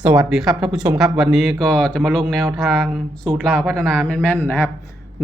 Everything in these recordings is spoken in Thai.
สวัสดีครับท่านผู้ชมครับวันนี้ก็จะมาลงแนวทางสูตรลาวพัฒนาแม่นๆนะครับ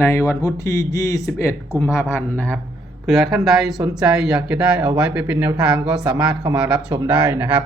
ในวันพุธที่ 21 กุมภาพันธ์นะครับเผื่อท่านใดสนใจอยากจะได้เอาไว้ไปเป็นแนวทางก็สามารถเข้ามารับชมได้นะครับ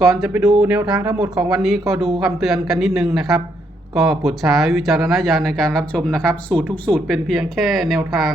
ก่อนจะไปดูแนวทางทั้งหมดของวันนี้ก็ดูคำเตือนกันนิดนึงนะครับ ก็โปรดใช้วิจารณญาณในการรับชมนะครับ สูตรทุกสูตรเป็นเพียงแค่แนวทาง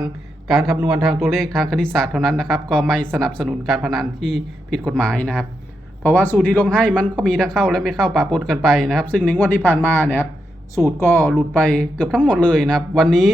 การคำนวณทางตัวเลขทางคณิตศาสตร์เท่านั้นนะครับ ก็ไม่สนับสนุนการพนันที่ผิดกฎหมายนะครับ เพราะว่าสูตรที่ลงให้มันก็มีทั้งเข้าและไม่เข้าปะปนกันไปนะครับ ซึ่งในงวดที่ผ่านมาเนี่ยครับสูตรก็หลุดไปเกือบทั้งหมดเลยนะครับ วันนี้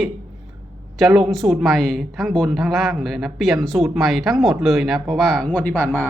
จะลงสูตรใหม่ทั้งบนทั้งล่างเลยนะเปลี่ยนสูตรใหม่ทั้งหมดเลยนะเพราะว่างวดที่ผ่านมา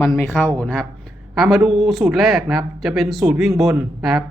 มันไม่เข้านะครับเอามาดูสูตรแรกนะครับ จะเป็นสูตรวิ่งบนนะครับ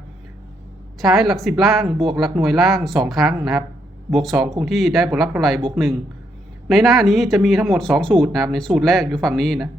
ใช้หลักสิบล่างบวกหลักหน่วยล่าง 2 ครั้งนะครับ บวก 2 คงที่ได้ผลลัพธ์เท่าไหร่บวก 1 ในหน้านี้จะมีทั้งหมด 2 สูตรนะครับในสูตรแรกอยู่ฝั่งนี้นะ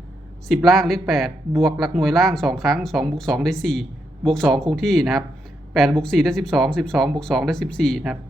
สิบล่างเลข 8 บวกหลักหน่วยล่าง 2 ครั้ง2บวก2ได้ 4 บวก 2 คงที่นะครับ8บวก4ได้ 12 12บวก2ได้ 14 นะครับ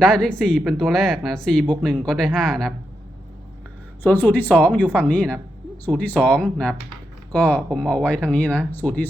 ได้เลข 4 เป็นตัวแรกนะ4บวก1ก็ได้ 5 นะครับ ส่วนสูตรที่ 2 อยู่ฝั่งนี้นะครับ สูตรที่ 2 นะครับ ก็ผมเอาไว้ทางนี้นะ สูตรที่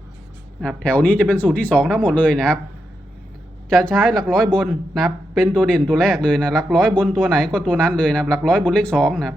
2 นะครับ แถวนี้จะเป็นสูตรที่ 2 ทั้งหมดเลยนะครับ จะใช้หลักร้อยบนนะครับ เป็นตัวเด่นตัวแรกเลยนะ หลักร้อยบนตัวไหนก็ตัวนั้นเลยนะหลักร้อยบนเลข2นะครับ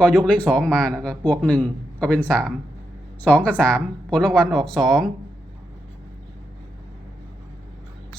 ก็ยกเลข 2 มานะก็บวก 1 ก็เป็น 3 2 กับ 3 ผลรางวัลออก 2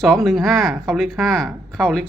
2 1 5 เข้าเลข 5 เข้าเลข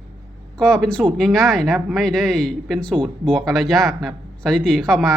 2 ก็เป็นสูตรง่ายๆนะครับ ไม่ได้เป็นสูตรบวกอะไรยากนะครับ สถิติเข้ามา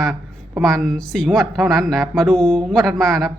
ประมาณ 4 งวดเท่านั้นนะครับ มาดูงวดถัดมานะครับ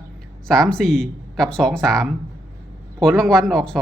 3 4 กับ 2 3 ผลรางวัลออก 2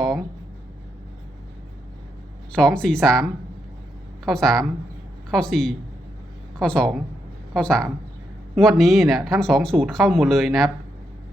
2 4 3 เข้า 3 เข้า 4 ข้า2ข้า3งวดนี้เนี่ยทั้ง 2 สูตรเข้าหมดเลยนะครับ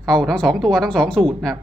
เข้าทั้ง 2 ตัวทั้ง 2 สูตรนะครับ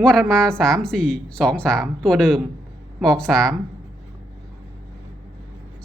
งวดถัดมา 3 4 2 3 ตัวเดิมออก 3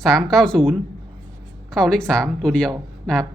3 9 0 เข้าเลข 3 ตัวเดียวนะครับ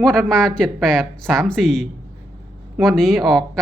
งวดถัดมา 7 8 3 4 งวดนี้ออก 9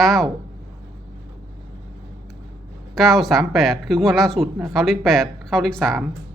9 3 8 คืองวดล่าสุดนะเข้าเลข8เข้าเลข3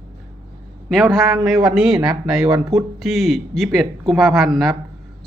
แนวทางในวันนี้นะครับในวันพุธที่ 21 กุมภาพันธ์นะครับ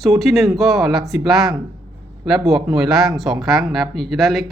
สูตรที่ 1 ก็หลัก 10 ล่าง และบวกหน่วยล่าง 2 ครั้งนะครับนี่จะได้เลข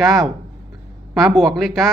9 มาบวกเลข 9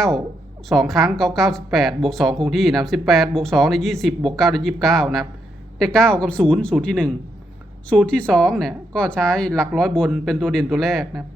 2 ครั้ง 9 9 18 บวก 2 คงที่นะครับ18 บวก2ได้20 บวก9ได้29 นะครับได้9กับ 0 สูตรที่ 1 สูตรที่ 2 เนี่ย ก็ใช้หลักร้อยบนเป็นตัวเด่นตัวแรกนะครับ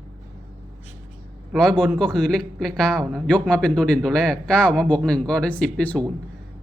ร้อยบนก็คือเลขเลขเก้านะยกมาเป็นตัวเด่นตัวแรกเก้ามาบวกหนึ่งก็ได้สิบได้ศูนย์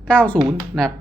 เก้าศูนย์นะครับ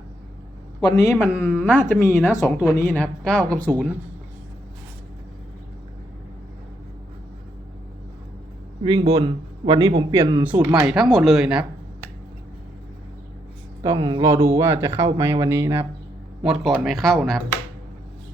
วันนี้มันน่าจะมีนะสองตัวนี้นะครับเก้ากับศูนย์วิ่งบน วันนี้ผมเปลี่ยนสูตรใหม่ทั้งหมดเลยนะครับ ต้องรอดูว่าจะเข้าไหมวันนี้นะครับงวดก่อนไม่เข้านะครับ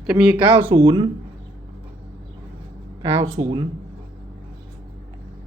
จะมีเก้าศูนย์เก้าศูนย์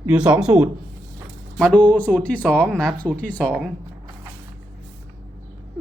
อยู่สองสูตร มาดูสูตรที่สองนะครับ สูตรที่สอง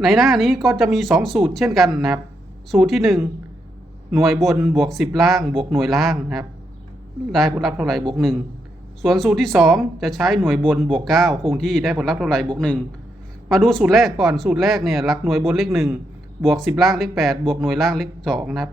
ในหน้านี้ก็จะมีสองสูตรเช่นกันนะครับ สูตรที่หนึ่งหน่วยบนบวกสิบล่างบวกหน่วยล่างนะครับ ได้ผลลัพธ์เท่าไหร่บวกหนึ่งส่วนสูตรที่สองจะใช้หน่วยบนบวกเก้าคงที่ได้ผลลัพธ์เท่าไหร่บวกหนึ่งมาดูสูตรแรกก่อนสูตรแรกเนี่ยหลักหน่วยบนเลขหนึ่งบวกสิบล่างเลขแปดบวกหน่วยล่างเลขสองนะครับ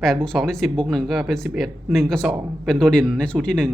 แปดบวกสองได้สิบบวกหนึ่งก็เป็นสิบเอ็ดหนึ่งกับสองเป็นตัวเด่นในสูตรที่หนึ่ง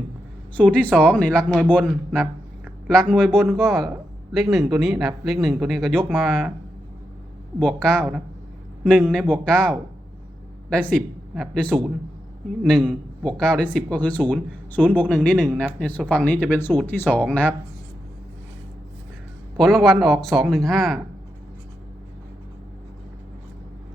สูตรที่สองนี่หลักหน่วยบนนะครับหลักหน่วยบนก็เลขหนึ่งตัวนี้นะครับเลขหนึ่งตัวนี้ก็ยกมา บวกเก้านะหนึ่งในบวกเก้าได้สิบนะครับได้ศูนย์หนึ่งบวกเก้าได้สิบก็คือศูนย์ศูนย์บวกหนึ่งได้หนึ่งนะครับในฝั่งนี้จะเป็นสูตรที่สองนะครับ ผลรางวัลออกสองหนึ่งห้า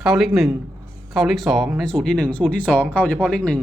เข้าเลขหนึ่งเข้าเลขสองในสูตรที่หนึ่งสูตรที่สองเข้าเฉพาะเลขหนึ่ง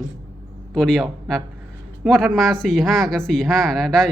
ตัวเดียวนะครับงวดถัดมา4 5กับ4 5นะได้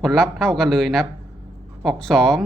ผลลัพธ์เท่ากันเลยนะครับ ออกสอง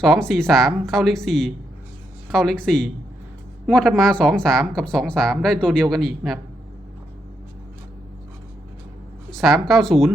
2 2 4 3เข้าเลข4เข้าเลข4งวดถัดมา2 3กับ2 3ได้ตัวเดียวกันอีกนะครับ3 9 0เก้าศูนย์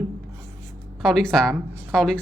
เข้าเลข3เข้าเลข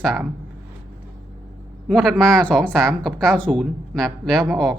3งวดถัดมา2 3กับ90นย์นะครับแล้วมาออก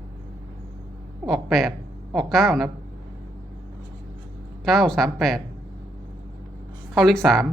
3ออก8ออก9นะครับเก้าสามแปดเข้าเลขสาม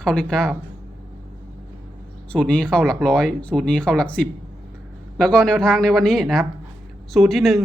เข้าเลขเก้า สูตรนี้เข้าหลักร้อย สูตรนี้เข้าหลักสิบแล้วก็แนวทางในวันนี้นะครับ สูตรที่หนึ่ง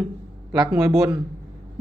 หลักหน่วยบน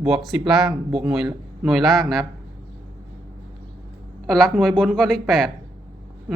บวกสิบล่าง บวกหน่วยหน่วยล่างนะครับ หลักหน่วยบนก็เลขแปด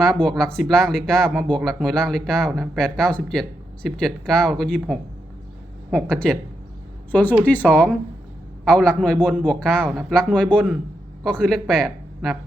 มาบวกหลักสิบล่างเลขเก้ามาบวกหลักหน่วยล่างเลขเก้านะแปดเก้าสิบเจ็ดสิบเจ็ดเก้าก็ยี่สิบหกหกกับเจ็ดส่วนสูตรที่สองเอาหลักหน่วยบนบวกเก้านะหลักหน่วยบนก็คือเลขแปดนะครับ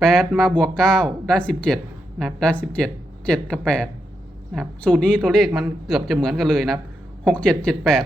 แปดมาบวกเก้าได้สิบเจ็ดนะครับได้สิ บเจ็ดกับแปดนะครับสูตรนี้ตัวเลขมันเกือบจะเหมือนกันเลยนะครับหกเจ็ดเจ็ดแปด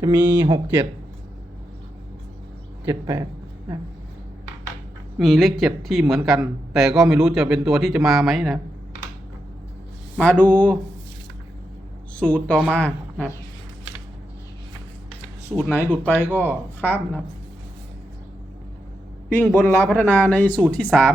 จะมีหกเจ็ดเจ็ดแปดนะมีเลขเจ็ดที่เหมือนกัน แต่ก็ไม่รู้จะเป็นตัวที่จะมาไหมนะมาดูสูตรต่อมานะสูตรไหนหลุดไปก็ข้ามนะครับวิ่งบนลาวพัฒนาในสูตรที่สาม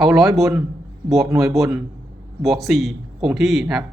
เอาร้อยบนบวกหน่วยบนบวกสี่คงที่นะครับ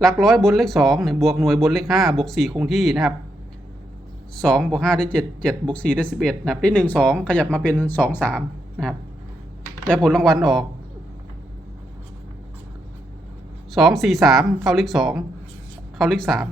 หลักร้อยบนเลขสองเนี่ยบวกหน่วยบนเลขห้าบวกสี่คงที่นะครับสองบวกห้าได้เจ็ดเจ็ดบวกสี่ได้สิบเอ็ดนะครับได้หนึ่งสองขยับมาเป็นสองสามนะครับและผลรางวัลออกสองสี่สามเข้าเลขสองเข้าเลขสาม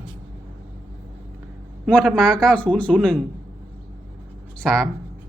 งวดถัดมาเก้าศูนย์ศูนย์หนึ่งสาม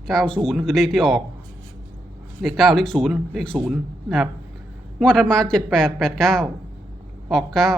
เก้าศูนย์คือเลขที่ออก เลขเก้าเลขศูนย์เลขศูนย์นะครับ งวดถัดมาเจ็ดแปดแปดเก้าออกเก้า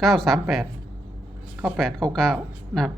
เก้าสามแปดเข้าแปดเข้าเก้านะครับ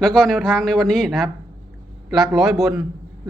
แล้วก็แนวทางในวันนี้นะครับ หลักร้อยบน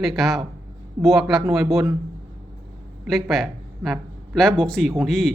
เลขเก้าบวกหลักหน่วยบนเลขแปดนะครับ และบวกสี่คงที่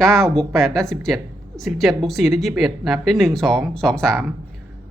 เก้าบวกแปดได้สิบเจ็ดสิบเจ็ดบวกสี่ได้ยี่สิบเอ็ดนะครับ ได้หนึ่งสองสองสาม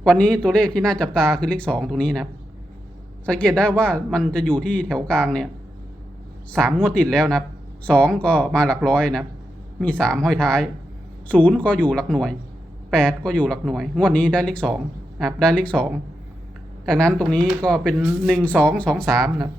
วันนี้ตัวเลขที่น่าจับตาคือเลขสองตรงนี้นะครับ สังเกตได้ว่ามันจะอยู่ที่แถวกลางเนี่ยสามงวดติดแล้วนะสองก็มาหลักร้อยนะมีสามห้อยท้ายศูนย์ก็อยู่หลักหน่วยแปดก็อยู่หลักหน่วย งวดนี้ได้เลขสองนะครับได้เลขสองจากนั้นตรงนี้ก็เป็นหนึ่งสองสองสามนะ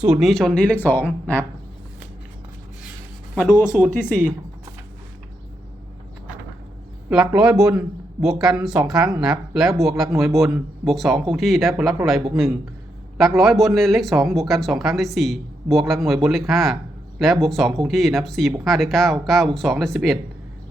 สูตรนี้ชนที่เลขสองนะครับ มาดูสูตรที่สี่ หลักร้อยบนบวกกันสองครั้งนะครับ แล้วบวกหลักหน่วยบนบวกสองคงที่ได้ผลลัพธ์เท่าไหร่บวกหนึ่งหลักร้อยบนเลขสองบวกกันสองครั้งได้สี่บวกหลักหน่วยบนเลขห้าแล้วบวกสองคงที่นะครับสี่บวกห้าได้เก้าเก้าบวกสองได้สิบเอ็ด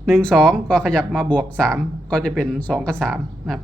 หนึ่งสองก็ขยับมาบวกสามก็จะเป็นสองกับสามนะครับ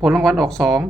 ผลรางวัลออกสอง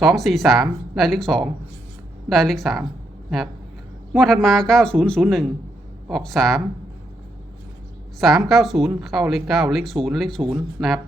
สองสี่สามได้เลขสองได้เลขสามนะครับ งวดถัดมาเก้าศูนย์ศูนย์หนึ่งออกสามสามเก้าศูนย์เข้าเลขเก้าเลขศูนย์เลขศูนย์นะครับ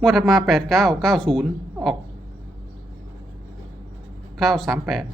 งวดถัดมาแปดเก้าเก้าศูนย์ออกเก้าสามแปด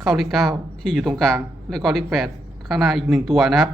เข้าเลขเก้าที่อยู่ตรงกลาง แล้วก็เลขแปดข้างหน้าอีกหนึ่งตัวนะครับ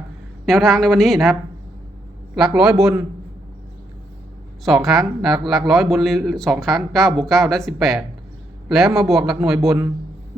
แนวทางในวันนี้นะครับ หลักร้อยบนสองครั้งนะหลักร้อยบนสองครั้งเก้าบวกเก้าได้สิบแปดแล้วมาบวกหลักหน่วยบน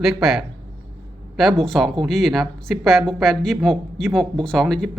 เลขแปดแล้วบวกสองคงที่นะครับสิบแปดบวกแปดยี่สิบหกยี่สิบหกบวกสองได้ยี่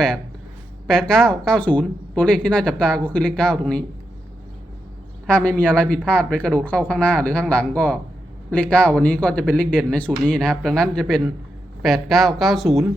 สิบแปดเก้าเก้าศูนย์ตัวเลขที่น่าจับตาก็คือเลขเก้าตรงนี้ ถ้าไม่มีอะไรผิดพลาดไปกระโดดเข้าข้างหน้าหรือข้างหลังก็เลขเก้าวันนี้ก็จะเป็นเลขเด่นในสูตรนี้นะครับ ดังนั้นจะเป็นแปดเก้าเก้าศูนย์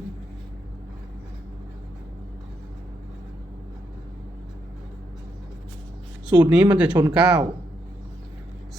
สูตรนี้มันจะชนเก้า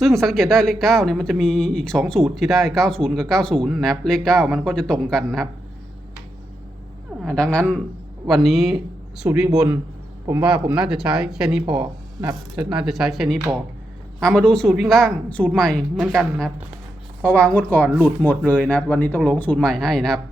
ซึ่งสังเกตได้เลขเก้าเนี่ยมันจะมีอีกสองสูตรที่ได้เก้าศูนย์กับเก้าศูนย์นะครับ เลขเก้ามันก็จะตรงกันนะครับ ดังนั้นวันนี้ สูตรวิ่งบน ผมว่าผมน่าจะใช้แค่นี้พอนะครับจะน่าจะใช้แค่นี้พอเอามาดูสูตรวิ่งล่างสูตรใหม่เหมือนกันนะครับ เพราะว่างวดก่อนหลุดหมดเลยนะครับ วันนี้ต้องลงสูตรใหม่ให้นะครับ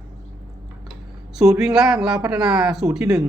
สูตรวิ่งล่างเราพัฒนาสูตรที่หนึ่ง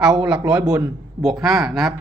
เอาหลักร้อยบนบวกห้านะครับ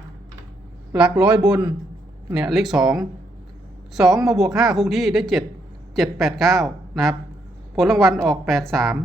หลักร้อยบนเนี่ยเลขสองสองมาบวกห้าคงที่ได้เจ็ดเจ็ดแปดเก้านะครับ ผลรางวัลออกแปดสาม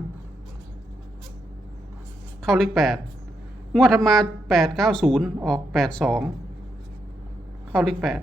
เข้าเลขแปด งวดถัดมาแปดเก้าศูนย์ออกแปดสองเข้าเลขแปด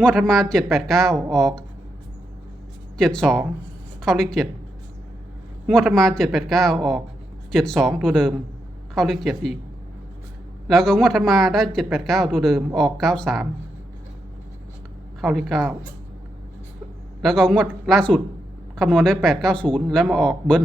งวดถัดมาเจ็ดแปดเก้าออกเจ็ดสองเข้าเลขเจ็ดงวดถัดมาเจ็ดแปดเก้าออกเจ็ดสองตัวเดิม เข้าเลขเจ็ดอีก แล้วก็งวดถัดมาได้เจ็ดแปดเก้าตัวเดิมออกเก้าสามเข้าเลขเก้าแล้วก็งวดล่าสุดคำนวณได้แปดเก้าศูนย์แล้วมาออกเบิ้ล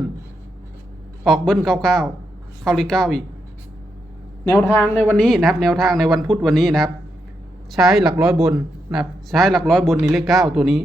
ออกเบิ้ลเก้าเก้าเข้าเลขเก้าอีก แนวทางในวันนี้นะครับ แนวทางในวันพุธวันนี้นะครับ ใช้หลักร้อยบนนะครับ ใช้หลักร้อยบนในเลขเก้าตัวนี้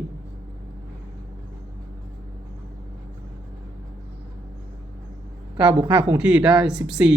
เก้าบวกห้าคงที่ได้สิบสี่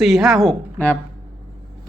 สี่ห้าหกนะครับ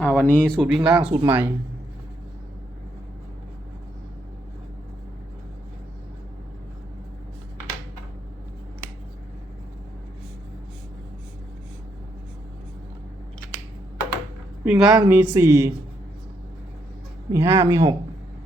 อ่าวันนี้สูตรวิ่งล่างสูตรใหม่ วิ่งล่างมีสี่มีห้ามีหก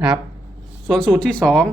นะครับ ส่วนสูตรที่สอง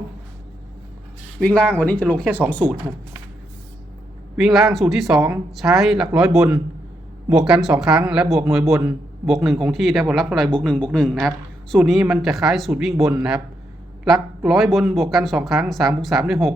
วิ่งล่างวันนี้จะลงแค่สองสูตรครับวิ่งล่างสูตรที่สองใช้หลักร้อยบน บวกกันสองครั้ง และบวกหน่วยบน บวกหนึ่งของที่ได้ผลลัพธ์เท่าไหร่บวกหนึ่งบวกหนึ่งนะครับ สูตรนี้มันจะคล้ายสูตรวิ่งบนนะครับหลักร้อยบนบวกกันสองครั้งสามบวกสามได้หก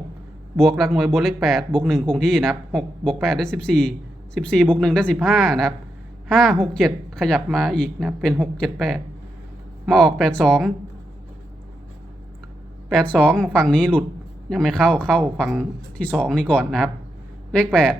บวกหลักหน่วยบนเลขแปดบวกหนึ่งคงที่นะครับหกบวกแปดได้สิบสี่สิบสี่บวกหนึ่งได้สิบห้านะครับ ห้าหกเจ็ดขยับมาอีกนะเป็นหกเจ็ดแปดมาออกแปดสองแปดสองฝั่งนี้หลุดยังไม่เข้าเข้าฝั่งที่สองนี่ก่อนนะครับ เลขแปด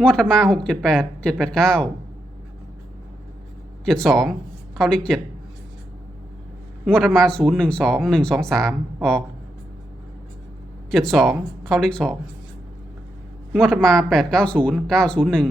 งวดถัดมาหกเจ็ดแปดเจ็ดแปดเก้าเจ็ดสองเข้าเลขเจ็ดงวดถัดมาศูนย์หนึ่งสองหนึ่งสองสามออกเจ็ดสองเข้าเลขสองงวดถัดมาแปดเก้าศูนย์เก้าศูนย์หนึ่ง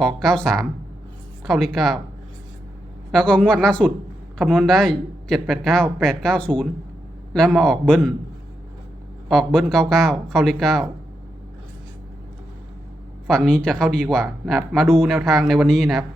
ออกเก้าสามเข้าเลขเก้าแล้วก็งวดล่าสุดคำนวณได้เจ็ดแปดเก้าแปดเก้าศูนย์แล้วมาออกเบิ้ลออกเบิ้ลเก้าเก้าเข้าเลขเก้าฝั่งนี้จะเข้าดีกว่านะครับ มาดูแนวทางในวันนี้นะครับ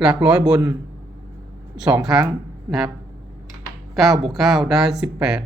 หลักร้อยบนสองครั้งนะครับเก้าบวกเก้าได้สิบแปด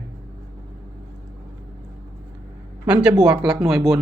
มันจะบวกหลักหน่วยบน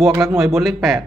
บวกหลักหน่วยบนเลขแปด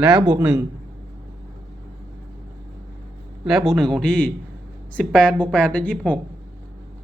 แล้วบวกหนึ่งแล้วบวกหนึ่งของที่สิบแปดบวกแปดได้ยี่สิบหก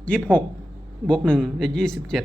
ยี่สิบหกบวกหนึ่งได้ยี่สิบเจ็ด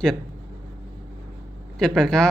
เจ็ดเจ็ดแปดเก้า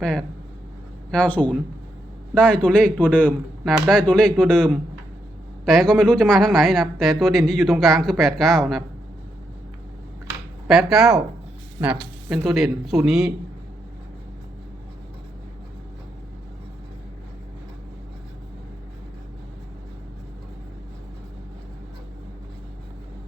แปดเก้าศูนย์ได้ตัวเลขตัวเดิมนะครับได้ตัวเลขตัวเดิม แต่ก็ไม่รู้จะมาทางไหนนะครับ แต่ตัวเด่นที่อยู่ตรงกลางคือแปดเก้านะครับแปดเก้านะครับเป็นตัวเด่นสูตรนี้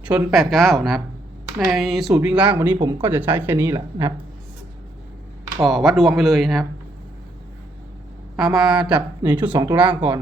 ช น 89 นะครับ ในสูตรวิ่งล่างวันนี้ผมก็จะใช้แค่นี้แหละนะครับ ก็วัดดวงไปเลยนะครับ เอามาจับในชุด 2 ตัวล่างก่อน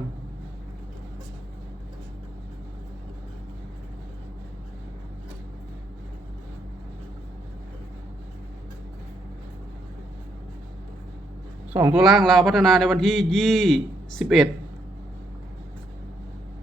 สองตัวล่างเราพัฒนาในวันที่ยี่สิบเอ็ด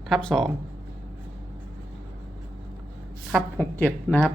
ทับสอง ทับหกเจ็ดนะครับ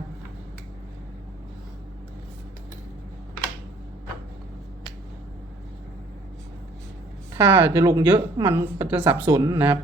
ถ้าจะลงเยอะมันก็จะสับสนนะครับ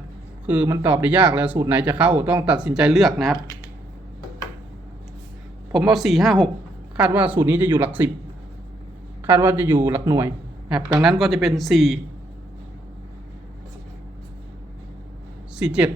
คือมันตอบได้ยากแล้วสูตรไหนจะเข้าต้องตัดสินใจเลือกนะครับ ผมเอาสี่ห้าหกคาดว่าสูตรนี้จะอยู่หลักสิบคาดว่าจะอยู่หลักหน่วยนะครับ ดังนั้นก็จะเป็นสี่สี่เจ็ด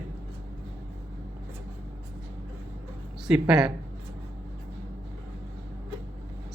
สี่แปด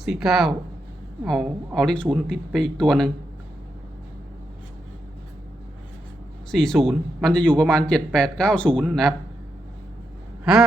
สี่เก้าเอา เอาเลขศูนย์ติดไปอีกตัวหนึ่งสี่ศูนย์มันจะอยู่ประมาณเจ็ดแปดเก้าศูนย์นะครับห้า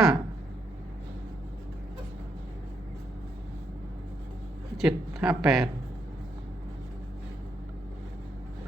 เจ็ดห้าแปด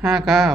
ห้าเก้า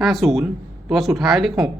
ห้าศูนย์ตัวสุดท้ายเลขหก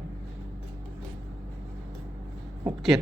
หกเจ็ด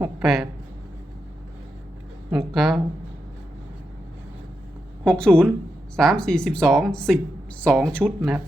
หกแปดหกเก้าหกศูนย์สามสี่สิบสองสิบสองชุดนะครับ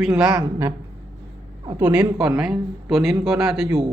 วิ่งล่างนะครับ เอาตัวเน้นก่อนไหม ตัวเน้นก็น่าจะอยู่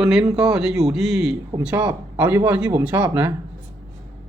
ตัวเน้นก็จะอยู่ที่ผมชอบ เอาเฉพาะที่ผมชอบนะ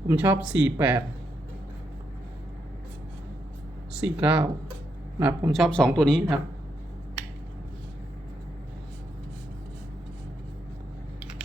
ผมชอบสี่แปดสี่เก้านะผมชอบสองตัวนี้ครับ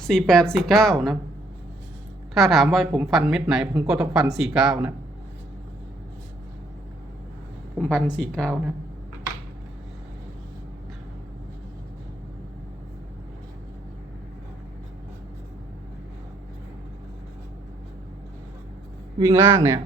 สี่แปดสี่เก้านะ ถ้าถามว่าผมฟันเม็ดไหน ผมก็ต้องฟันสี่เก้านะ ผมฟันสี่เก้านะ วิ่งล่างเนี่ย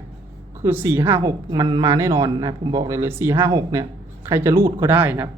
คือสี่ห้าหกมันมาแน่นอนนะผมบอกเลยเลยสี่ห้าหกเนี่ย ใครจะรูดก็ได้นะครับ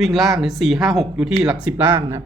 วิ่งล่างเนี่ยสี่ห้าหกอยู่ที่หลักสิบล่างนะครับ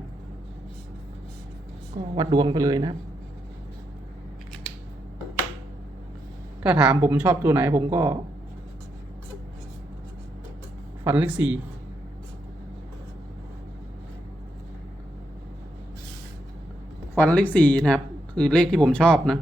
ก็วัดดวงไปเลยนะครับถ้าถามผมชอบตัวไหนผมก็ ฟันเลขสี่ ฟันเลขสี่นะครับ คือเลขที่ผมชอบนะ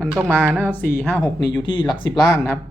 มันต้องมานะสี่ห้าหกนี่อยู่ที่หลักสิบล่างนะครับ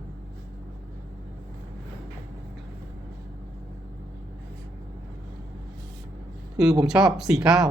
คือผมชอบสี่เก้า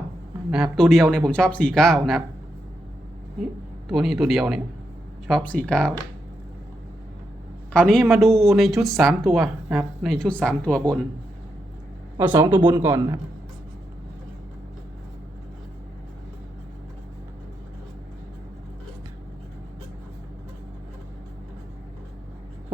นะครับ ตัวเดียวเนี่ยผมชอบสี่เก้านะครับ ตัวนี้ตัวเดียวเนี่ย ชอบสี่เก้าคราวนี้มาดูในชุดสามตัวนะครับ ในชุดสามตัวบน เอาสองตัวบนก่อนนะครับ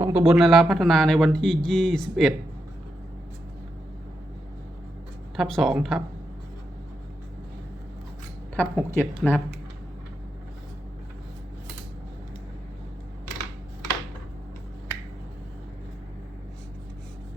สองตัวบนในลาพัฒนาในวันที่ยี่สิบเอ็ดทับสองทับทับหกเจ็ดนะครับ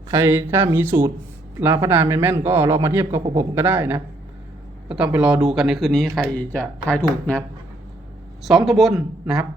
ใครถ้ามีสูตรลาพัฒนาแม่นๆก็ลองมาเทียบกับผมก็ได้นะครับ ก็ต้องไปรอดูกันในคืนนี้ใครจะทายถูกนะครับสองตัวบนนะครับ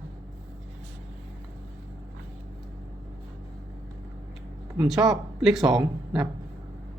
ผมชอบเลขสองนะครับ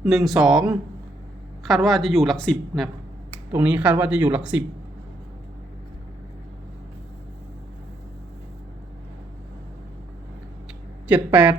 หนึ่งสองคาดว่าจะอยู่หลักสิบนะครับตรงนี้คาดว่าจะอยู่หลักสิบเจ็ดแปด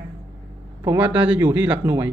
ผมว่าน่าจะอยู่ที่หลักหน่วย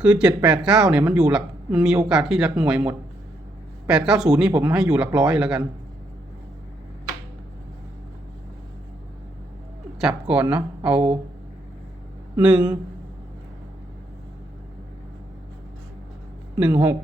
คือเจ็ดแปดเก้าเนี่ยมันอยู่หลักมันมีโอกาสที่หลักหน่วยหมดแปดเก้าศูนย์นี่ผมให้อยู่หลักร้อยแล้วกัน จับก่อนเนาะเอาหนึ่ง หนึ่งหก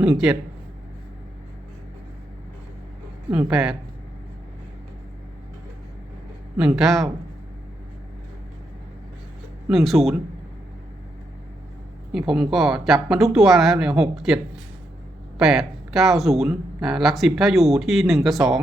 หนึ่งเจ็ดหนึ่งแปดหนึ่งเก้าหนึ่งศูนย์นี่ผมก็จับมันทุกตัวนะครับเนี่ยหกเจ็ดแปดเก้าศูนย์นะหลักสิบถ้าอยู่ที่หนึ่งกับสอง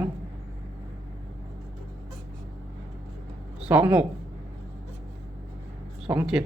สองหก องเจ็ด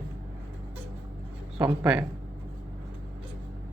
สองแปด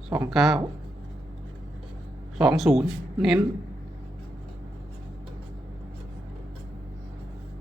สองเก้าสองศูนย์เน้น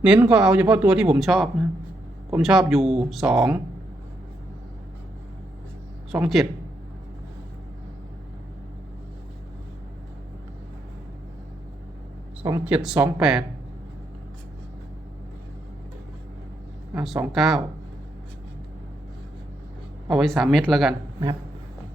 เน้นก็เอาเฉพาะตัวที่ผมชอบนะ ผมชอบอยู่สองสองเจ็ดสองเจ็ดสองแปดสองเก้า เอาไว้สามเม็ดแล้วกันนะครับ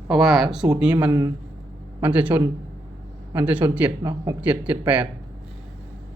เพราะว่าสูตรนี้มันมันจะชนมันจะชนเจ็ดเนาะหกเจ็ดเจ็ดแปด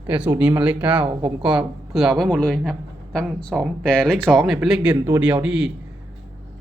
แต่สูตรนี้มันเลขเก้าผมก็เผื่อไว้หมดเลยนะครับ ตั้งสองแต่เลขสองเนี่ยเป็นเลขเด่นตัวเดียวที่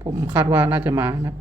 ผมคาดว่าน่าจะมานะครับ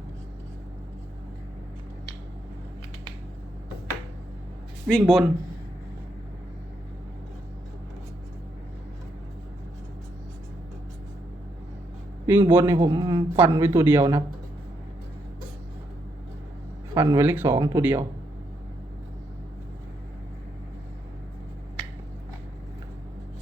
วิ่งบน วิ่งบนนี่ผมฟันไว้ตัวเดียวนะครับ ฟันไว้เลขสองตัวเดียว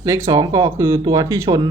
เลขสองก็คือตัวที่ชน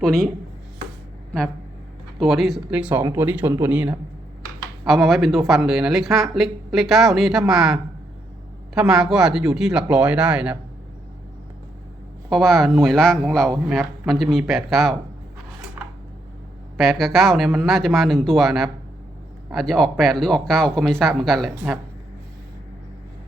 ตัวนี้นะครับ ตัวที่เลขสองตัวที่ชนตัวนี้นะครับ เอามาไว้เป็นตัวฟันเลยนะเลขห้าเลขเลขเก้านี่ถ้ามา ถ้ามาก็อาจจะอยู่ที่หลักร้อยได้นะครับ เพราะว่าหน่วยล่างของเราใช่ไหมครับ มันจะมีแปดเก้า แปดกับเก้าเนี่ยมันน่าจะมาหนึ่งตัวนะครับ อาจจะออกแปดหรือออกเก้าก็ไม่ทราบเหมือนกันแหละนะครับ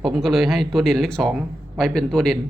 ผมก็เลยให้ตัวเด่นเลขสองไว้เป็นตัวเด่น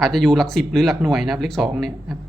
อาจจะอยู่หลักสิบหรือหลักหน่วยนะครับ เลขสองเนี่ยครับ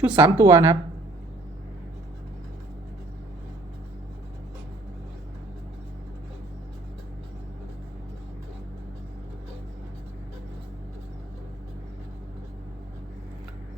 ชุดสามตัวนะครับ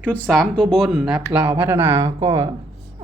ชุดสามตัวบนนะครับลาวพัฒนาก็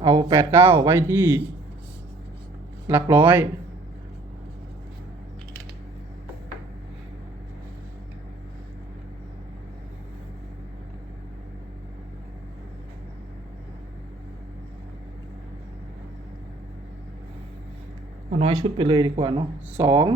เอาแปดเก้าไว้ที่ หลักร้อย เอาน้อยชุดไปเลยดีกว่าเนาะสอง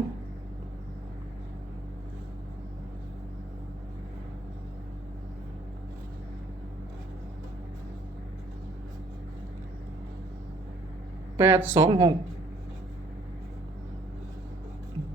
แปดสองหก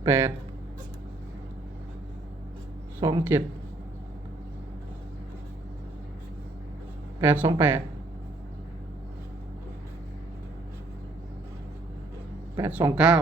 แปดสองเจ็ดแปดสองแปดแปดสองเก้า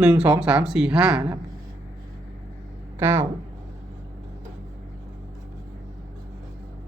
หนึ่งสองสามสี่ห้านะครับเก้า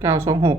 เก้าสองหก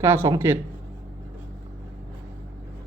เก้าสองเจ็ด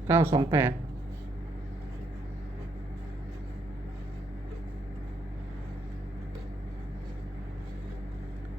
เก้าสองแปด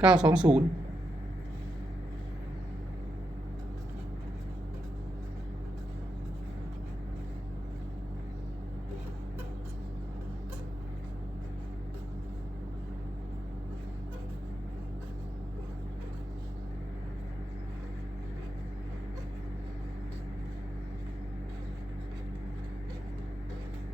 เก้าสองศูนย์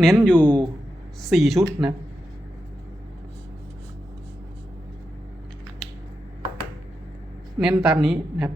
เน้นอยู่สี่ชุดนะ เน้นตามนี้นะครับ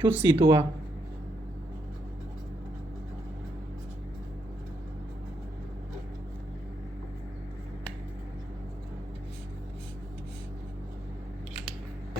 ชุดสี่ตัว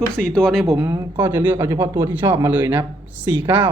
ชุดสี่ตัวนี่ผมก็จะเลือกเอาเฉพาะตัวที่ชอบมาเลยนะครับสี่เก้า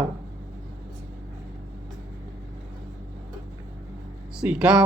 สี่เก้า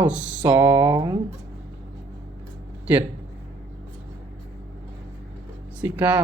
สองเจ็ดสี่เก้า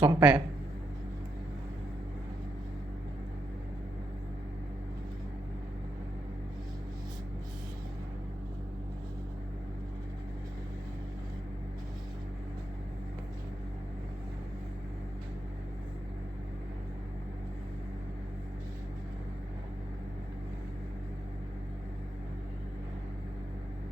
สองแปด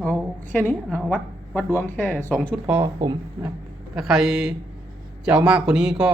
เอาแค่นี้วัดวัดดวงแค่สองชุดพอผมนะถ้าใครจะเอามากกว่านี้ก็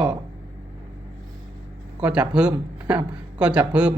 ก็จับเพิ่มครับก็จับเพิ่ม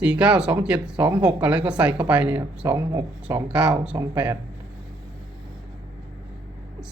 สี่เก้าสองเจ็ดสองหกอะไรก็ใส่เข้าไปเนี่ยสองหกสองเก้าสองแปด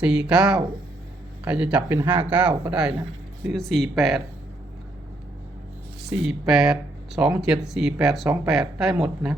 สี่เก้าใครจะจับเป็นห้าเก้าก็ได้นะหรือสี่แปดสี่แปดสองเจ็ดสี่แปดสองแปดได้หมดนะ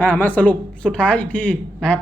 อ่ามาสรุปสุดท้ายอีกทีนะครับ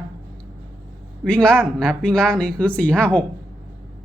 วิ่งล่างนะครับ วิ่งล่างนี้คือสี่ห้าหก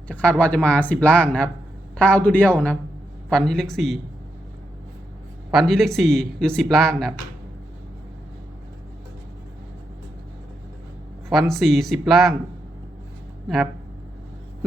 จะคาดว่าจะมาสิบล่างนะครับ ถ้าเอาตัวเดียวนะครับ ฟันที่เลขสี่ฟันที่เลขสี่คือสิบล่างนะครับ ฟันสี่สิบล่างนะครับ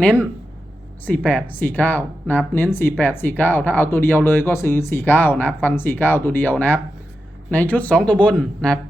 เน้นสี่แปดสี่เก้านะครับ เน้นสี่แปดสี่เก้าถ้าเอาตัวเดียวเลยก็ซื้อสี่เก้านะครับ ฟันสี่เก้าตัวเดียวนะครับ ในชุดสองตัวบนนะครับ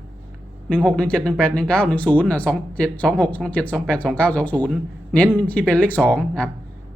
หนึ่งหกหนึ่งเจ็ดหนึ่งแปดหนึ่งเก้าหนึ่งศูนย์สองเจ็ดสองหกสองเจ็ดสองแปดสองเก้าสองศูนย์เน้นที่เป็นเลขสองนะครับ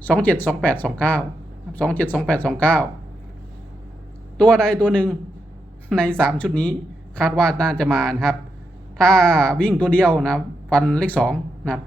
สองเจ็ดสองแปดสองเก้าสองเจ็ดสองแปดสองเก้าตัวใดตัวหนึ่งในสามชุดนี้คาดว่าน่าจะมานะครับ ถ้าวิ่งตัวเดียวนะฟันเลขสองนะครับ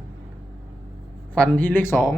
ฟันที่เลขสอง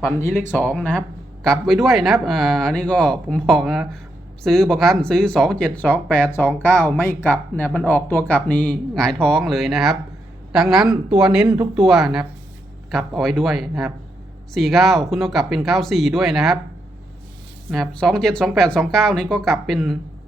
ฟันที่เลขสองนะครับ กลับไว้ด้วยนะครับอ่าอันนี้ก็ผมบอกนะซื้อบางท่านซื้อสองเจ็ดสองแปดสองเก้าไม่กลับเนี่ยมันออกตัวกลับนี่หงายท้องเลยนะครับ ดังนั้นตัวเน้นทุกตัวนะครับกลับเอาไว้ด้วยนะครับสี่เก้าคุณต้องกลับเป็นเก้าสี่ด้วยนะครับนะครับสองเจ็ดสองแปดสองเก้านี่ก็กลับเป็น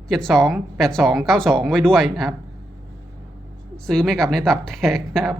เจ็ดสองแปดสองเก้าสองไว้ด้วยนะครับ ซื้อไม่กลับในตับแตกนะครับ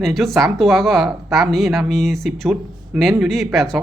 ในชุดสามตัวก็ตามนี้นะมีสิบชุด เน้นอยู่ที่แปดสอ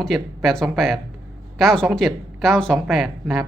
ง เจ็ดแปดสองแปดเก้าสองเจ็ดเก้าสองแปดนะครับ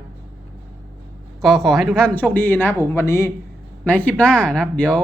ก็ขอให้ทุกท่านโชคดีนะครับผมวันนี้ในคลิปหน้านะครับ เดี๋ยว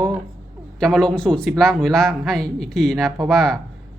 จะมาลงสูตรสิบล่างหน่วยล่างให้อีกทีนะครับ เพราะว่า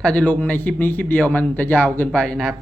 ถ้าจะลงในคลิปนี้คลิปเดียวมันจะยาวเกินไปนะครับ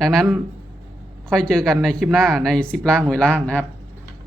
ดังนั้นค่อยเจอกันในคลิปหน้าในสิบล่างหน่วยล่างนะครับ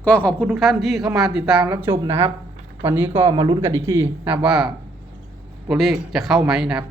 ก็ขอบคุณทุกท่านที่เข้ามาติดตามรับชมนะครับ วันนี้ก็มาลุ้นกันอีกทีนะครับว่าตัวเลขจะเข้าไหมนะครับ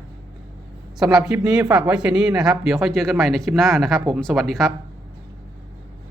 สำหรับคลิปนี้ฝากไว้แค่นี้นะครับ เดี๋ยวค่อยเจอกันใหม่ในคลิปหน้านะครับผม สวัสดีครับ